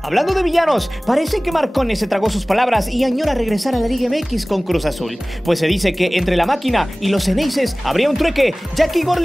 Hablando de villanos, parece que Marcone se tragó sus palabras y añora regresar a la Liga MX con Cruz Azul. Pues se dice que entre la máquina y los Ceneices habría un trueque, que Igor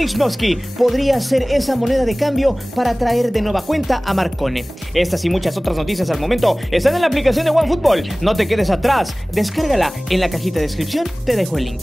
podría ser esa moneda de cambio para traer de nueva cuenta a Marcone. Estas y muchas otras noticias al momento están en la aplicación de OneFootball. No te quedes atrás, descárgala en la cajita de descripción, te dejo el link.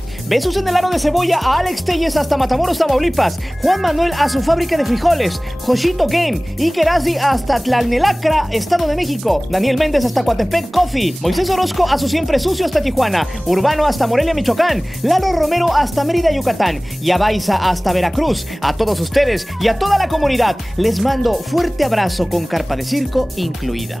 Besos en el aro de cebolla a Alex Telles hasta Matamoros, Tamaulipas. Juan Manuel a su fábrica de frijoles. Joshito Game. Iker Asdi hasta Tlalnelacra, Estado de México. Daniel Méndez hasta Coatepec Coffee. Moisés Orozco a su siempre sucio hasta Tijuana. Urbano hasta Morelia, Michoacán. Lalo Romero hasta Mérida, Yucatán. Y a Baiza hasta Veracruz. A todos ustedes y a toda la comunidad les mando fuerte abrazo con carpa de circo incluida.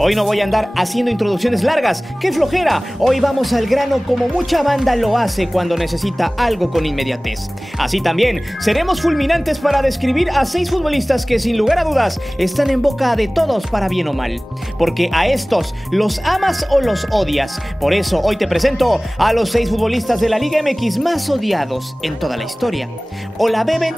Hoy no voy a andar haciendo introducciones largas, qué flojera. Hoy vamos al grano como mucha banda lo hace cuando necesita algo con inmediatez. Así también, seremos fulminantes para describir a seis futbolistas que sin lugar a dudas están en boca de todos para bien o mal. Porque a estos los amas o los odias. Por eso hoy te presento a los seis futbolistas de la Liga MX más odiados en toda la historia. O la beben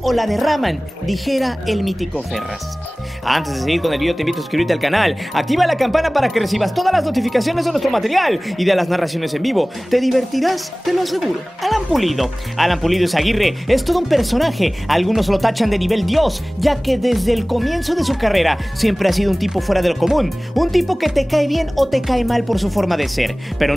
o la derraman, dijera el mítico Ferras. Antes de seguir con el video te invito a suscribirte al canal, activa la campana para que recibas todas las notificaciones de nuestro material y de las narraciones en vivo. Te divertirás, te lo aseguro. Alan Pulido. Alan Pulido es Aguirre, es todo un personaje. Algunos lo tachan de nivel dios, ya que desde el comienzo de su carrera siempre ha sido un tipo fuera de lo común. Un tipo que te cae bien o te cae mal por su forma de ser, pero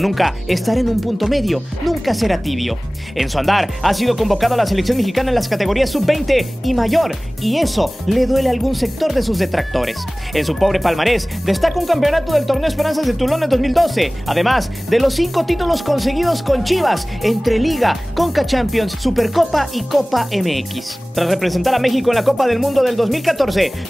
nunca estar en un punto medio, nunca será tibio. En su andar ha sido convocado a la selección mexicana en las categorías sub-20 y mayor, y eso le duele a algún sector de sus detractores. En su pobre palmarés destaca un campeonato del torneo Esperanzas de Tulón en 2012, además de los cinco títulos conseguidos con Chivas entre Liga, Conca Champions, Supercopa y Copa MX. Tras representar a México en la Copa del Mundo del 2014,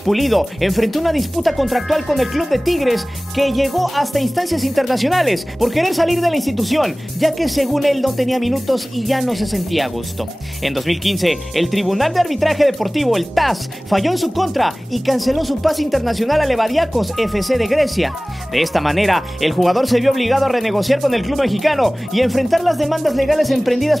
Pulido enfrentó una disputa contractual con el club de Tigres que llegó hasta instancias internacionales por querer salir de la institución, ya que según él no tenía minutos y ya no se sentía a gusto. En 2015, el Tribunal de Arbitraje Deportivo, el TAS, falló en su contra y canceló su pase internacional a Levadiakos FC de Grecia. De esta manera, el jugador se vio obligado a renegociar con el club mexicano y enfrentar las demandas legales emprendidas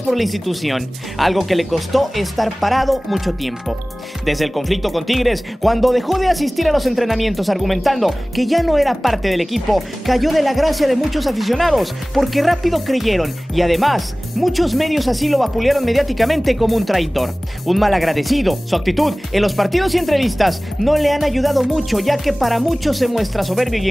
por la institución, algo que le costó estar parado mucho tiempo. Desde el conflicto con Tigres, cuando dejó de asistir a los entrenamientos argumentando que ya no era parte del equipo, cayó de la gracia de muchos aficionados porque rápido creyeron y además muchos medios así lo vapulearon mediáticamente como un traidor, un mal agradecido. Su actitud en los partidos y entrevistas no le han ayudado mucho, ya que para muchos se muestra soberbio y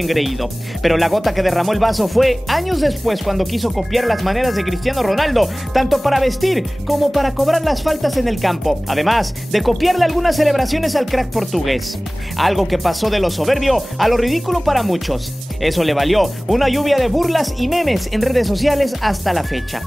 engreído. Pero la gota que derramó el vaso fue años después cuando quiso copiar las maneras de Cristiano Ronaldo, tanto para vestir como para cobrar las faltas en el campo, además de copiarle algunas celebraciones al crack portugués. Algo que pasó de lo soberbio a lo ridículo para muchos. Eso le valió una lluvia de burlas y memes en redes sociales hasta la fecha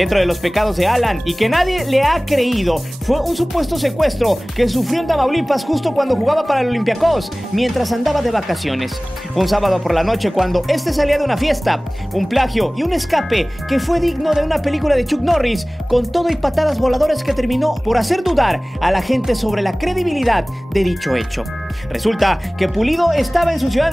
dentro de los pecados de Alan y que nadie le ha creído fue un supuesto secuestro que sufrió en Tamaulipas justo cuando jugaba para el Olympiacos mientras andaba de vacaciones. un sábado por la noche cuando este salía de una fiesta, un plagio y un escape que fue digno de una película de Chuck Norris con todo y patadas voladoras que terminó por hacer dudar a la gente sobre la credibilidad de dicho hecho. Resulta que Pulido estaba en su ciudad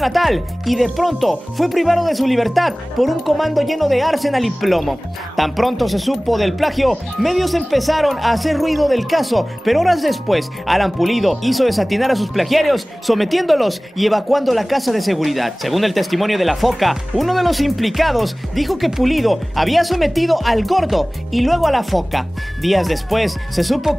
natal y de pronto fue privado de su libertad por un comando lleno de arsenal y plomo. Tan pronto se supo del plagio, medios empezaron a hacer ruido del caso, pero horas después, Alan Pulido hizo desatinar a sus plagiarios, sometiéndolos y evacuando la casa de seguridad. Según el testimonio de la foca, uno de los implicados dijo que Pulido había sometido al gordo y luego a la foca. Días después, se supo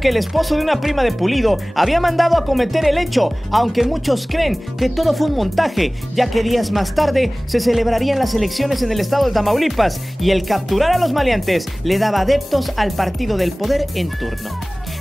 que el esposo de una prima de Pulido había mandado a cometer el hecho, aunque aunque muchos creen que todo fue un montaje, ya que días más tarde se celebrarían las elecciones en el estado de Tamaulipas y el capturar a los maleantes le daba adeptos al partido del poder en turno.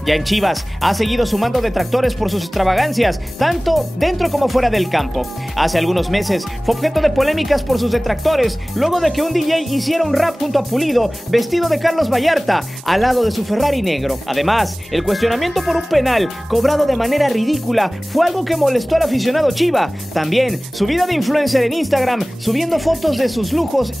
Ya en Chivas ha seguido sumando detractores por sus extravagancias, tanto dentro como fuera del campo. Hace algunos meses fue objeto de polémicas por sus detractores, luego de que un DJ hiciera un rap junto a Pulido, vestido de Carlos Vallarta, al lado de su Ferrari negro. Además, el cuestionamiento por un penal, cobrado de manera ridícula, fue algo que molestó al aficionado Chiva. También su vida de influencer en Instagram, subiendo fotos de sus lujos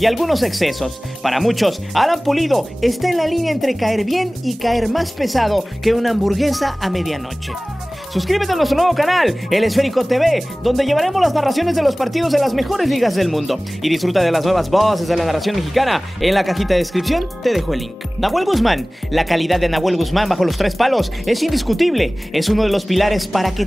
y algunos excesos. Para muchos, Alan Pulido está en la línea entre caer bien y caer más pesado que una hamburguesa a medianoche. Suscríbete a nuestro nuevo canal, El Esférico TV, donde llevaremos las narraciones de los partidos de las mejores ligas del mundo. Y disfruta de las nuevas voces de la narración mexicana. En la cajita de descripción te dejo el link. Nahuel Guzmán. La calidad de Nahuel Guzmán bajo los tres palos es indiscutible. Es uno de los pilares para que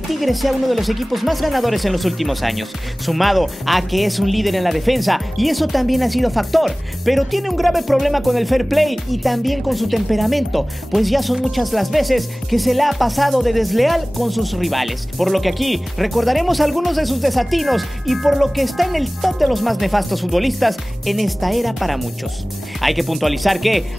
Tigres sea uno de los equipos más ganadores en los últimos años. Sumado a que es un líder en la defensa y eso también ha sido factor. Pero tiene un grave problema con el fair play y también con su temperamento, pues ya son muchas las veces que se le ha pasado de desleal con sus rivales. Por lo que aquí recordaremos algunos de sus desatinos y por lo que está en el top de los más nefastos futbolistas en esta era para muchos. Hay que puntualizar que,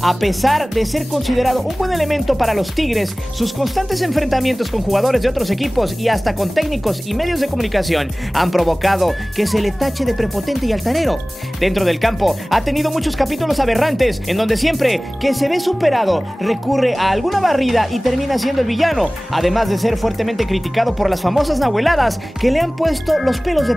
a pesar de ser considerado un buen elemento para los Tigres, sus constantes enfrentamientos con jugadores de otros equipos y hasta con técnicos y medios de comunicación han provocado que se le tache de prepotente y altanero. Dentro del campo ha tenido muchos capítulos aberrantes en donde siempre que se ve superado recurre a alguna barrida y termina siendo el villano, además de ser criticado por las famosas nahueladas que le han puesto los pelos de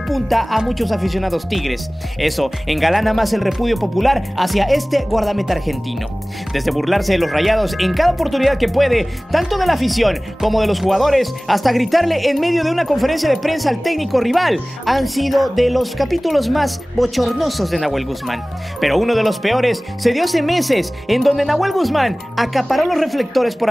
punta a muchos aficionados tigres. Eso engalana más el repudio popular hacia este guardameta argentino. Desde burlarse de los rayados en cada oportunidad que puede, tanto de la afición como de los jugadores, hasta gritarle en medio de una conferencia de prensa al técnico rival, han sido de los capítulos más bochornosos de Nahuel Guzmán. Pero uno de los peores se dio hace meses, en donde Nahuel Guzmán acaparó los reflectores por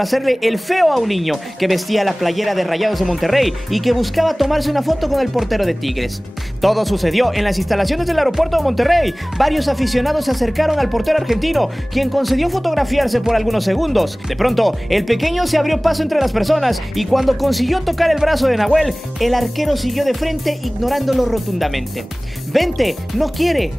hacerle el feo a un niño que vestía la playera de Rayados de Monterrey y que buscaba tomarse una foto con el portero de Tigres. Todo sucedió en las instalaciones del aeropuerto de Monterrey. Varios aficionados se acercaron al portero argentino, quien concedió fotografiarse por algunos segundos. De pronto, el pequeño se abrió paso entre las personas y cuando consiguió tocar el brazo de Nahuel, el arquero siguió de frente ignorándolo rotundamente. Vente, no quiere,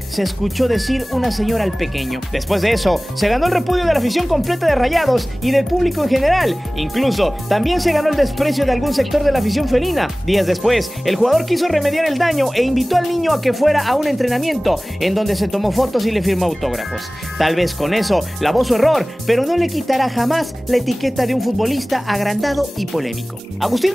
se escuchó decir una señora al pequeño. Después de eso, se ganó el repudio de la afición completa de Rayados y del público en general. Incluso, también se ganó el desprecio de algún sector de la afición felina. Días después, el jugador quiso remediar el daño e invitó al niño a que fuera a un entrenamiento, en donde se tomó fotos y le firmó autógrafos. Tal vez con eso lavó su error, pero no le quitará jamás la etiqueta de un futbolista agrandado y polémico. Agustín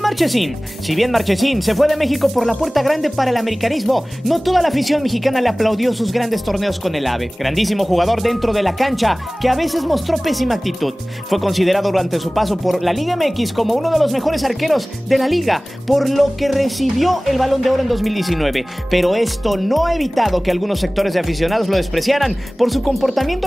Marchesín. Si bien Marchesín se fue de México por la puerta grande para el americanismo, no toda la afición mexicana le aplaudió sus grandes torneos con el AVE. Grandísimo jugador dentro de la cancha, que a veces mostró pésima actitud. Fue considerado durante su paso por la Liga MX como uno de los mejores de la liga, por lo que recibió el balón de oro en 2019. Pero esto no ha evitado que algunos sectores de aficionados lo despreciaran por su comportamiento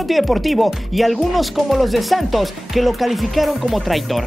antideportivo y algunos como los de Santos que lo calificaron como traidor.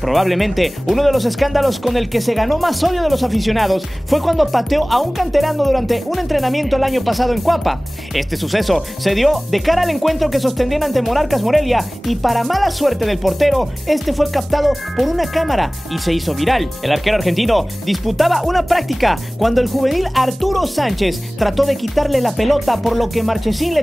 Probablemente uno de los escándalos con el que se ganó más odio de los aficionados fue cuando pateó a un canterano durante un entrenamiento el año pasado en Cuapa. Este suceso se dio de cara al encuentro que sostendían ante Monarcas Morelia y para mala suerte del portero, este fue captado por una cámara y se hizo viral. El arquero argentino disputaba una práctica cuando el juvenil Arturo Sánchez trató de quitarle la pelota por lo que Marchesín le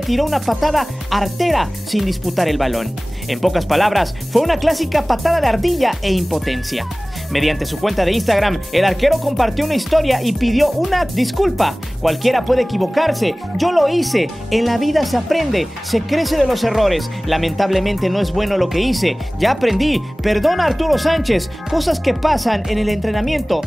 tiró una patada artera sin disputar el balón. En pocas palabras, fue una clásica patada de ardilla e impotencia. Mediante su cuenta de Instagram, el arquero compartió una historia y pidió una disculpa. Cualquiera puede equivocarse, yo lo hice, en la vida se aprende, se crece de los errores. Lamentablemente no es bueno lo que hice, ya aprendí, perdona Arturo Sánchez, cosas que pasan en el entrenamiento.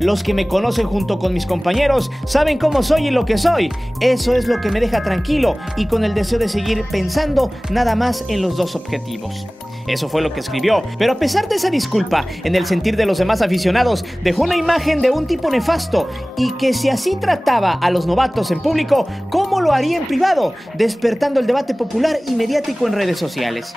Los que me conocen junto con mis compañeros saben cómo soy y lo que soy. Eso es lo que me deja tranquilo y con el deseo de seguir pensando nada más en los dos objetivos. próxima. Eso fue lo que escribió. Pero a pesar de esa disculpa, en el sentir de los demás aficionados, dejó una imagen de un tipo nefasto y que si así trataba a los novatos en público, ¿cómo lo haría en privado? Despertando el debate popular y mediático en redes sociales.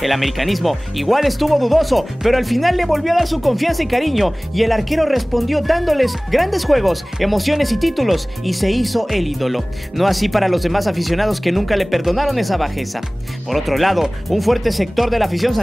El americanismo igual estuvo dudoso, pero al final le volvió a dar su confianza y cariño y el arquero respondió dándoles grandes juegos, emociones y títulos y se hizo el ídolo. No así para los demás aficionados que nunca le perdonaron esa bajeza. Por otro lado, un fuerte sector de la afición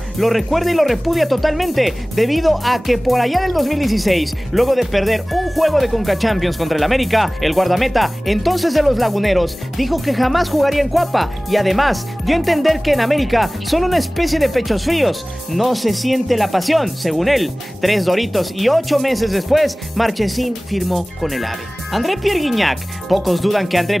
lo recuerda y lo repudia totalmente debido a que por allá del 2016, luego de perder un juego de Conca Champions contra el América, el guardameta, entonces de los Laguneros, dijo que jamás jugaría en Cuapa y además dio a entender que en América son una especie de pechos fríos. No se siente la pasión, según él. Tres doritos y ocho meses después, Marchesín firmó con el AVE. André Pierre Guignac. Pocos dudan que André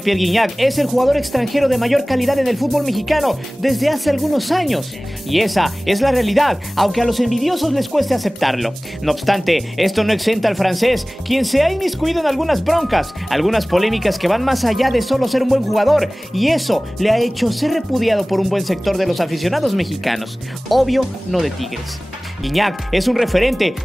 Pierre Guignac es el jugador extranjero de mayor calidad en el fútbol mexicano desde hace algunos años. Y es la realidad, aunque a los envidiosos les cueste aceptarlo. No obstante, esto no exenta al francés, quien se ha inmiscuido en algunas broncas, algunas polémicas que van más allá de solo ser un buen jugador, y eso le ha hecho ser repudiado por un buen sector de los aficionados mexicanos. Obvio, no de Tigres. Guiñac es un referente,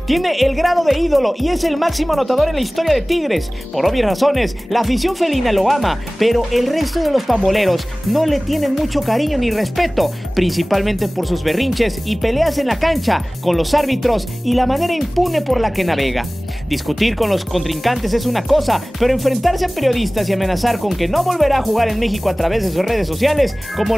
tiene el grado de ídolo y es el máximo anotador en la historia de Tigres. Por obvias razones, la afición felina lo ama, pero el resto de los pamboleros no le tienen mucho cariño ni respeto, principalmente por sus berrinches y peleas en la cancha con los árbitros y la manera impune por la que navega. Discutir con los contrincantes es una cosa, pero enfrentarse a periodistas y amenazar con que no volverá a jugar en México a través de sus redes sociales, como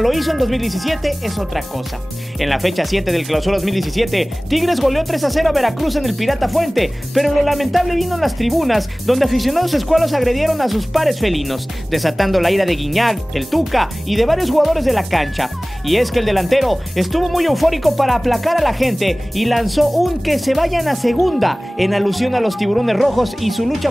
lo hizo en 2017, es otra cosa. En la fecha 7 del clausura 2017, Tigres goleó 3 a 0 a Veracruz en el Pirata Fuente, pero lo lamentable vino en las tribunas, donde aficionados escualos agredieron a sus pares felinos, desatando la ira de Guiñac, del Tuca y de varios jugadores de la cancha. Y es que el delantero estuvo muy eufórico para aplacar a la gente y lanzó un que se vayan a segunda, en alusión a los tiburones rojos y su lucha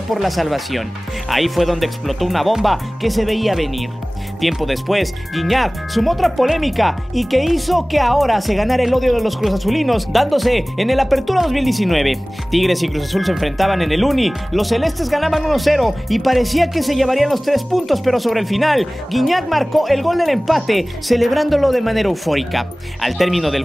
por la salvación. Ahí fue donde explotó una bomba que se veía venir. Tiempo después, Guiñac sumó otra polémica y que hizo que ahora se ganara el odio de los Cruz Azulinos, dándose en el Apertura 2019. Tigres y Cruz Azul se enfrentaban en el Uni, los celestes ganaban 1-0 y parecía que se llevarían los tres puntos, pero sobre el final, Guiñac marcó el gol del empate, celebrándolo de manera eufórica. Al término del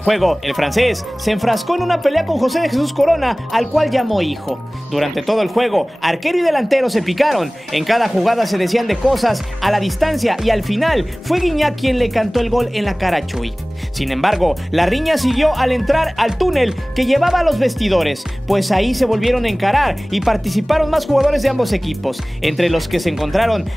juego, el francés se enfrascó en una pelea con José de Jesús Corona, al cual llamó hijo. Durante todo el juego, arquero y delantero se picaron, en cada jugada se decían de cosas a la distancia y al final fue Guiñac quien le cantó el gol en la cara a Chuy. Sin embargo, la riña siguió al entrar al túnel que llevaba a los vestidores, pues ahí se volvieron a encarar y participaron más jugadores de ambos equipos, entre los que se encontraron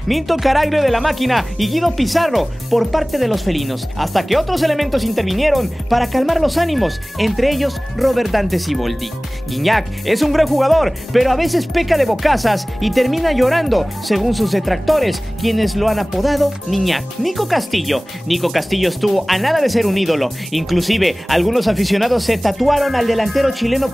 Minto Caraglio de la máquina y Guido Pizarro por parte de los felinos, hasta que otros elementos intervinieron para calmar los ánimos, entre ellos Robert Dante Siboldi. Guiñac es un gran jugador, pero a veces peca de bocazas y termina llorando, según sus detractores, quienes lo han apodado Niñac. Nico Castillo. Nico Castillo estuvo a nada de ser un ídolo. Inclusive, algunos aficionados se tatuaron al delantero chileno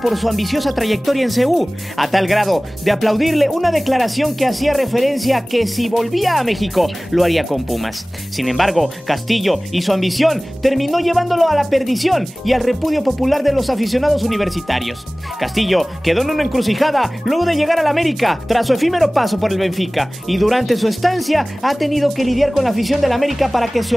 por su ambiciosa trayectoria en CU, a tal grado de aplaudirle una declaración que hacía referencia a que si volvía a México, lo haría con Pumas. Sin embargo, Castillo y su ambición terminó llevándolo a la perdición y al repudio popular de los aficionados universitarios. Castillo quedó en una encrucijada luego de llegar al América tras su efímero paso por el Benfica y durante su estancia ha tenido que lidiar con la afición del América para que se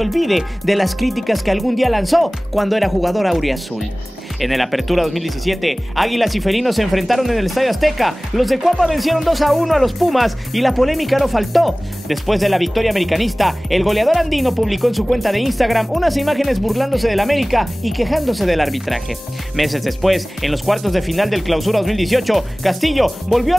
olvide de las críticas que algún día lanzó cuando era jugador auriazul. En el Apertura 2017, Águilas y Felinos se enfrentaron en el Estadio Azteca. Los de Cuapa vencieron 2 a 1 a los Pumas y la polémica no faltó. Después de la victoria americanista, el goleador andino publicó en su cuenta de Instagram unas imágenes burlándose del América y quejándose del arbitraje. Meses después, en los cuartos de final del Clausura 2018, Castillo volvió a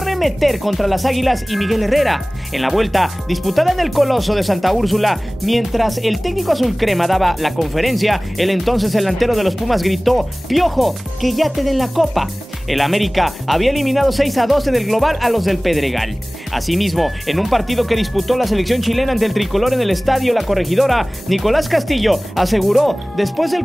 remeter contra las Águilas y Miguel Herrera. En la vuelta, disputada en el Coloso de Santa Úrsula, mientras el técnico azul crema daba la conferencia, el entonces delantero de los Pumas gritó: ¡Pio ojo, que ya te den la copa. El América había eliminado 6 a 12 del global a los del Pedregal. Asimismo, en un partido que disputó la selección chilena ante el tricolor en el estadio La Corregidora, Nicolás Castillo aseguró, después del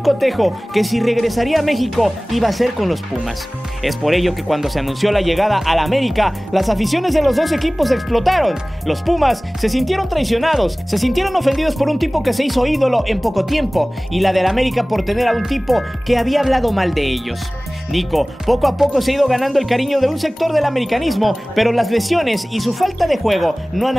cotejo, que si regresaría a México iba a ser con los Pumas. Es por ello que cuando se anunció la llegada al América, las aficiones de los dos equipos explotaron. Los Pumas se sintieron traicionados, se sintieron ofendidos por un tipo que se hizo ídolo en poco tiempo, y la del América por tener a un tipo que había hablado mal de ellos. Nico poco a poco se ha ido ganando el cariño de un sector del americanismo, pero las lesiones y su falta de juego no han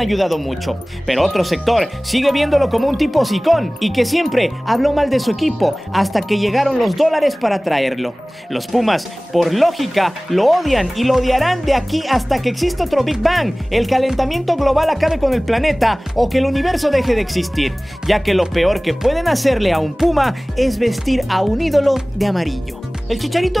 ayudado mucho. Pero otro sector sigue viéndolo como un tipo sicón y que siempre habló mal de su equipo hasta que llegaron los dólares para traerlo. Los Pumas, por lógica, lo odian y lo odiarán de aquí hasta que exista otro Big Bang, el calentamiento global acabe con el planeta o que el universo deje de existir, ya que lo peor que pueden hacerle a un Puma es vestir a un ídolo de amarillo. El Chicharito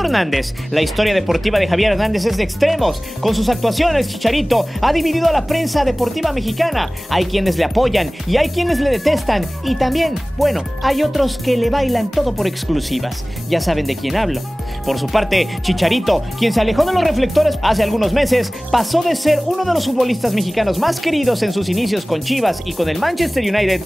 Hernández. La historia deportiva de Javier Hernández es de extremos. Con sus actuaciones, Chicharito ha dividido a la prensa deportiva mexicana. Hay quienes le apoyan y hay quienes le detestan. Y también, bueno, hay otros que le bailan todo por exclusivas. Ya saben de quién hablo. Por su parte, Chicharito, quien se alejó de los reflectores hace algunos meses, pasó de ser uno de los futbolistas mexicanos más queridos en sus inicios con Chivas y con el Manchester United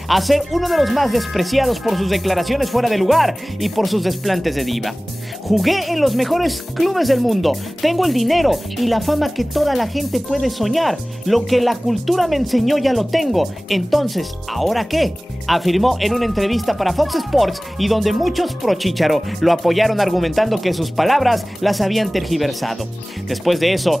a ser uno de los más despreciados por sus declaraciones fuera de lugar y por sus desplantes de diva. Jugué en los mejores clubes del mundo. Tengo el dinero y la fama que toda la gente puede soñar. Lo que la cultura me enseñó ya lo tengo. Entonces, ¿ahora qué? Afirmó en una entrevista para Fox Sports y donde muchos pro Chicharo lo apoyaron argumentando que sus palabras las habían tergiversado. Después de eso,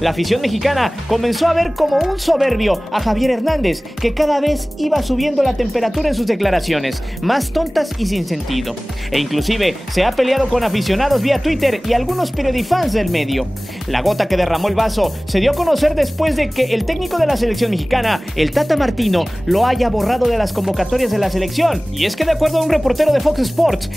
la afición mexicana comenzó a ver como un soberbio a Javier Hernández, que cada vez iba subiendo la temperatura en sus declaraciones, más tontas y sin sentido. E inclusive se ha peleado con aficionados vía Twitter y algunos periodifans del medio. La gota que derramó el vaso se dio a conocer después de que el técnico de la selección mexicana, el Tata Martino, lo haya borrado de las convocatorias de la selección. Y es que de acuerdo a un reportero de Fox Sports,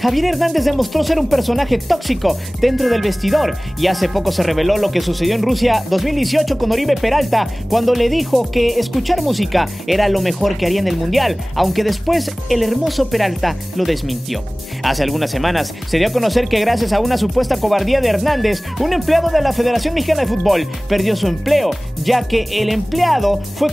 Javier Hernández demostró ser un personaje tóxico dentro del vestidor y hace poco se reveló lo que sucedió en Rusia 2018 con Oribe Peralta cuando le dijo que escuchar música era lo mejor que haría en el Mundial, aunque después el hermoso Peralta lo desmintió. Hace algunas semanas se dio a conocer que gracias a una supuesta cobardía de Hernández, un empleado de la Federación Mexicana de Fútbol perdió su empleo, ya que el empleado fue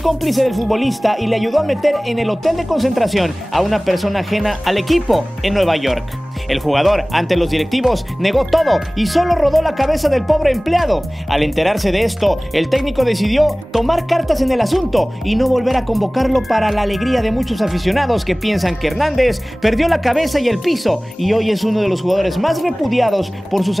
cómplice del futbolista y le ayudó a meter en el hotel de concentración a una persona ajena al equipo en Nueva York. El jugador, ante los directivos, negó todo y solo rodó la cabeza del pobre empleado. Al enterarse de esto, el técnico decidió tomar cartas en el asunto y no volver a convocarlo para la alegría de muchos aficionados que piensan que Hernández perdió la cabeza y el piso y hoy es uno de los jugadores más repudiados por sus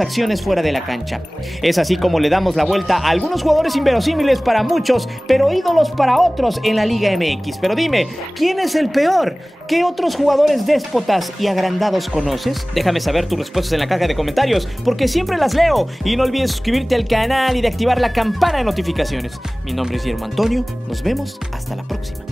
acciones fuera de la cancha. Es así como le damos la vuelta a algunos jugadores inverosímiles para muchos, pero ídolos para otros en la Liga MX. Pero dime, ¿quién es el peor? ¿Qué otros jugadores déspotas y agrandados conoces? Déjame saber tus respuestas en la caja de comentarios, porque siempre las leo. Y no olvides suscribirte al canal y de activar la campana de notificaciones. Mi nombre es Guillermo Antonio. Nos vemos hasta la próxima.